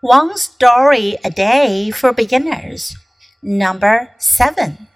One story a day for beginners. Number seven.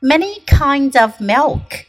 Many kinds of milk.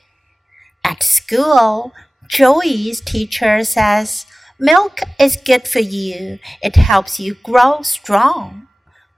At school, Joey's teacher says milk is good for you. It helps you grow strong.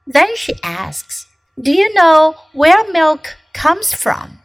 Then she asks, Do you know where milk comes from?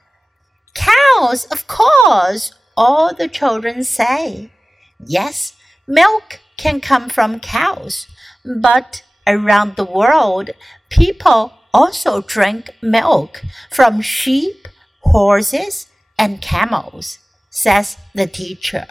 Cows, of course, all the children say. Yes, milk can come from cows. But around the world, people also drink milk from sheep, horses, and camels, says the teacher.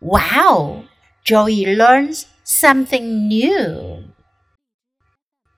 Wow, Joey learns something new.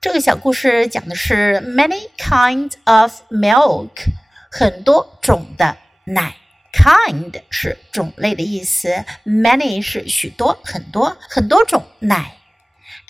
这个小故事讲的是 many kinds of milk，很多种的奶。kind 是种类的意思，many 是许多、很多、很多种奶。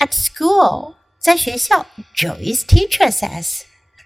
at school，在学校，Joey's teacher says，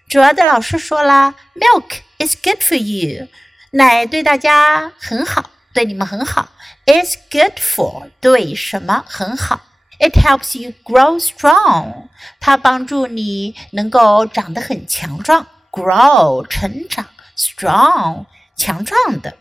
主要的老师说啦，Milk is good for you，奶对大家很好，对你们很好。Is good for 对什么很好？It helps you grow strong，它帮助你能够长得很强壮。Grow 成长，strong 强壮的。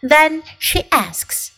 Then she asks,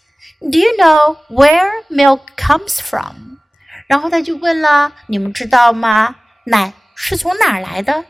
Do you know where milk comes from? 然后他就问了：“你们知道吗？奶是从哪儿来的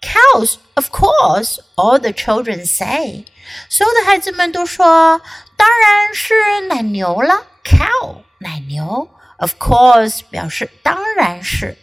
？”Cows, of course, all the children say. 所有的孩子们都说：“当然是奶牛了。”Cow，奶牛。Of course，表示当然是。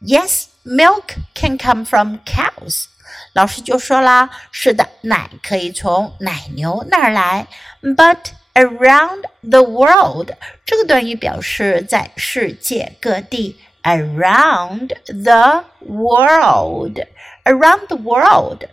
Yes, milk can come from cows. 老师就说啦：“是的，奶可以从奶牛那儿来。”But around the world 这个短语表示在世界各地。Around the world, around the world.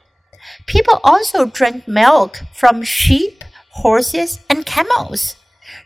People also drink milk from sheep, horses, and camels.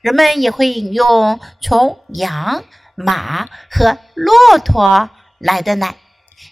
人们也会饮用从羊、马和骆驼来的奶，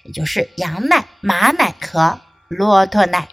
也就是羊奶、马奶和骆驼奶。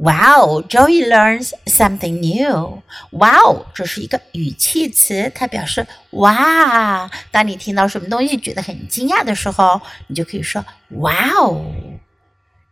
Wow, Joey learns something new. Wow，这是一个语气词，它表示哇。当你听到什么东西觉得很惊讶的时候，你就可以说 Wow。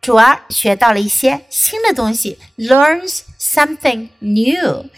主儿学到了一些新的东西，learns something new.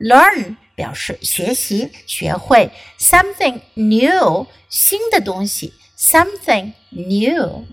Learn 表示学习、学会，something new 新的东西，something new。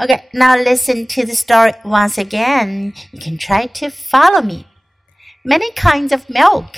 Okay, now listen to the story once again. You can try to follow me. Many kinds of milk.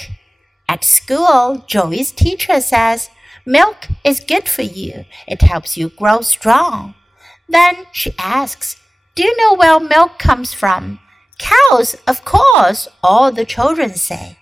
At school, Joey's teacher says, Milk is good for you. It helps you grow strong. Then she asks, Do you know where milk comes from? Cows, of course, all the children say.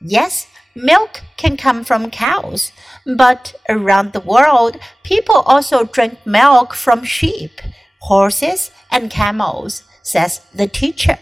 Yes, milk can come from cows, but around the world, people also drink milk from sheep horses and camels, says the teacher.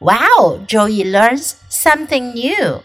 Wow, Joey learns something new.